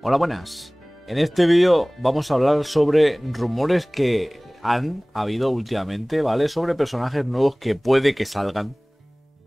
Hola, buenas. En este vídeo vamos a hablar sobre rumores que han habido últimamente, ¿vale? Sobre personajes nuevos que puede que salgan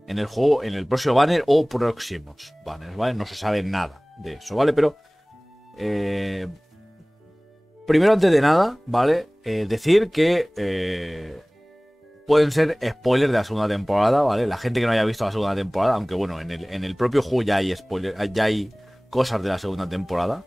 en el juego, en el próximo banner o próximos banners, ¿vale? No se sabe nada de eso, ¿vale? Pero... Eh, primero, antes de nada, ¿vale? Eh, decir que... Eh, pueden ser spoilers de la segunda temporada, ¿vale? La gente que no haya visto la segunda temporada, aunque bueno, en el, en el propio juego ya hay spoilers, ya hay cosas de la segunda temporada.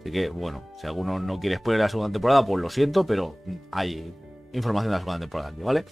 Así que, bueno, si alguno no quiere spoiler la segunda temporada, pues lo siento, pero hay información de la segunda temporada aquí, ¿vale?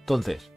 Entonces,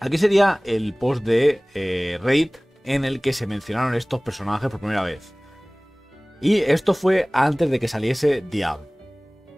aquí sería el post de eh, Raid en el que se mencionaron estos personajes por primera vez. Y esto fue antes de que saliese Diablo,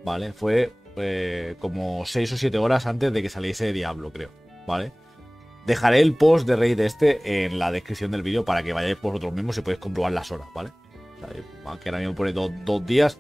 ¿vale? Fue eh, como 6 o 7 horas antes de que saliese Diablo, creo, ¿vale? Dejaré el post de Raid este en la descripción del vídeo para que vayáis vosotros mismos y podéis comprobar las horas, ¿vale? que ahora mismo pone dos, días,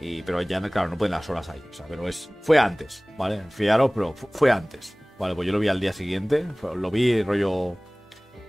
y, pero ya, claro, no ponen las horas ahí, o sea, pero es, fue antes, ¿vale? Fijaros, pero fue antes, ¿vale? Pues yo lo vi al día siguiente, lo vi rollo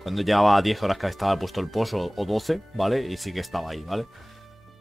cuando llevaba 10 horas que estaba puesto el post o, 12, ¿vale? Y sí que estaba ahí, ¿vale?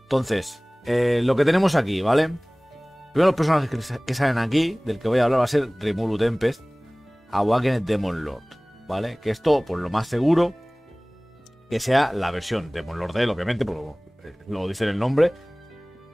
Entonces, eh, lo que tenemos aquí, ¿vale? Primero los personajes que, salen aquí, del que voy a hablar, va a ser Rimuru Tempest, Awakened Demon Lord, ¿vale? Que esto, por lo más seguro, que sea la versión Demon Lord de él, obviamente, por eh, lo, dice el nombre.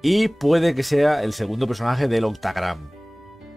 Y puede que sea el segundo personaje del Octagram,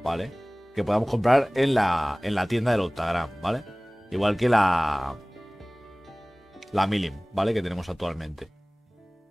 ¿vale? Que podamos comprar en la, en la tienda del Octagram, ¿vale? Igual que la... La Milim, ¿vale? Que tenemos actualmente.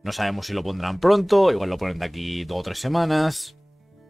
No sabemos si lo pondrán pronto, igual lo ponen de aquí dos o tres semanas.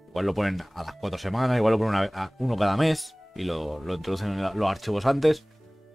Igual lo ponen a las cuatro semanas, igual lo ponen uno cada mes y lo, introducen en los archivos antes.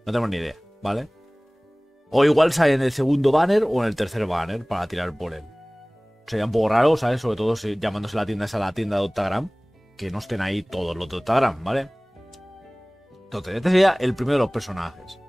No tenemos ni idea, ¿vale? O igual sale en el segundo banner o en el tercer banner para tirar por él. Sería un poco raro, ¿sabes? Sobre todo si llamándose la tienda esa la tienda de Octagram. Que no estén ahí todos los de Octagram, ¿vale? Entonces, este sería el primero de los personajes.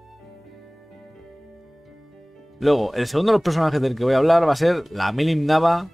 Luego, el segundo de los personajes del que voy a hablar va a ser la Milim Nava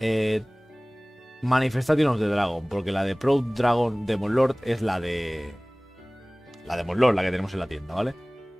eh, Manifestation of the Dragon, porque la de Pro Dragon Demon Lord es la de. La Demon Lord, la que tenemos en la tienda, ¿vale?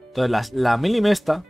Entonces, la, Milim esta,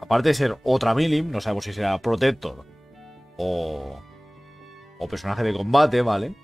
aparte de ser otra Milim, no sabemos si será Protector o, o personaje de combate, ¿vale?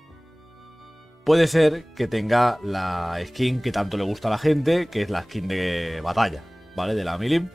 Puede ser que tenga la skin que tanto le gusta a la gente, que es la skin de batalla, ¿vale? De la Milim.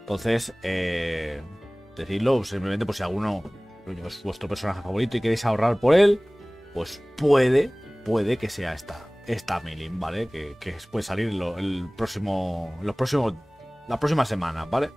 Entonces, eh, decirlo simplemente por si alguno es vuestro personaje favorito y queréis ahorrar por él, pues puede, puede que sea esta, esta Milling, ¿vale? Que, que puede salir el próximo, los próximos, la próxima semana, ¿vale?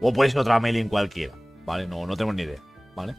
O puede ser otra Milling cualquiera, ¿vale? No, no tenemos ni idea, ¿vale?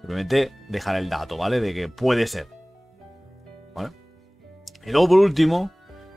Simplemente dejar el dato, ¿vale? De que puede ser, ¿vale? Y luego por último,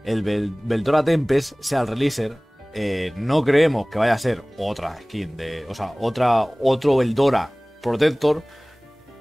el Beltora Tempest sea el releaser eh, no creemos que vaya a ser otra skin de. O sea, otra, otro Beldora Protector.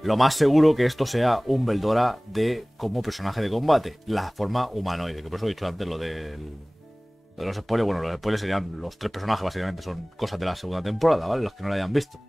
Lo más seguro que esto sea un Beldora de como personaje de combate. La forma humanoide. Que por eso he dicho antes lo del. De los spoilers. Bueno, los spoilers serían los tres personajes, básicamente son cosas de la segunda temporada, ¿vale? Los que no la hayan visto.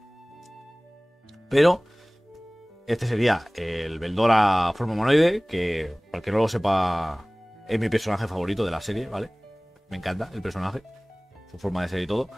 Pero. Este sería el Beldora forma humanoide. Que, para que no lo sepa, es mi personaje favorito de la serie, ¿vale? Me encanta el personaje su forma de ser y todo.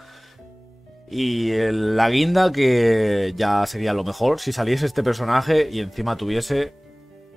Y la guinda que ya sería lo mejor si saliese este personaje y encima tuviese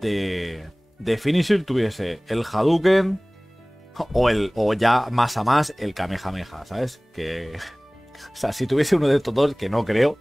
de, de finisher, tuviese el Hadouken o, el, o ya más a más el Kamehameha, ¿sabes? Que, o sea, si tuviese uno de estos dos, que no creo,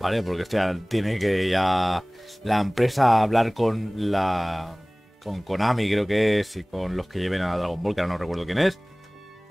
¿vale? Porque esto tiene que ya la empresa hablar con la con Konami, creo que es, y con los que lleven a Dragon Ball, que ahora no recuerdo quién es.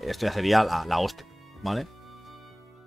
Esto ya sería la, la hostia. ¿Vale?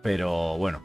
Pero bueno,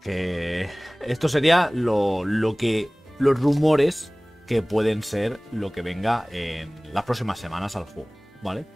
que esto sería lo, que los rumores que pueden ser lo que venga en las próximas semanas al juego, ¿vale?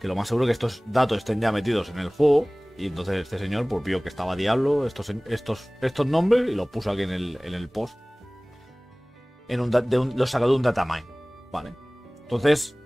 Que lo más seguro que estos datos estén ya metidos en el juego y entonces este señor pues vio que estaba Diablo, estos, estos, estos nombres y lo puso aquí en el, en el post. En un, de un, lo sacó de un datamine, ¿vale? Entonces,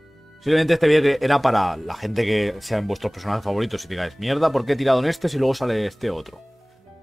Simplemente este vídeo era para la gente que sean vuestros personajes favoritos y digáis, mierda, ¿por qué he tirado en este si luego sale este otro?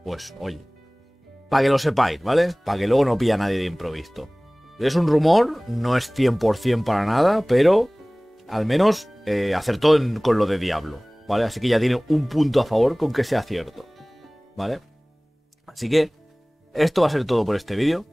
Pues, oye, para que lo sepáis, ¿vale? Para que luego no pilla nadie de improviso. Es un rumor, no es 100% para nada, pero al menos eh, acertó con lo de Diablo, ¿vale? Así que ya tiene un punto a favor con que sea cierto, ¿vale? Así que esto va a ser todo por este vídeo.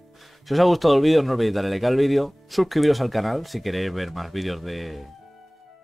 Si os ha gustado el vídeo, no olvidéis darle like al vídeo, suscribiros al canal si queréis ver más vídeos de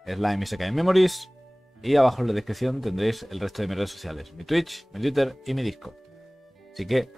Slime y SKM Memories. Y abajo en la descripción tendréis el resto de mis redes sociales, mi Twitch, mi Twitter y mi Discord. Así que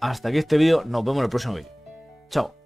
hasta aquí este vídeo, nos vemos en el próximo vídeo. Chao.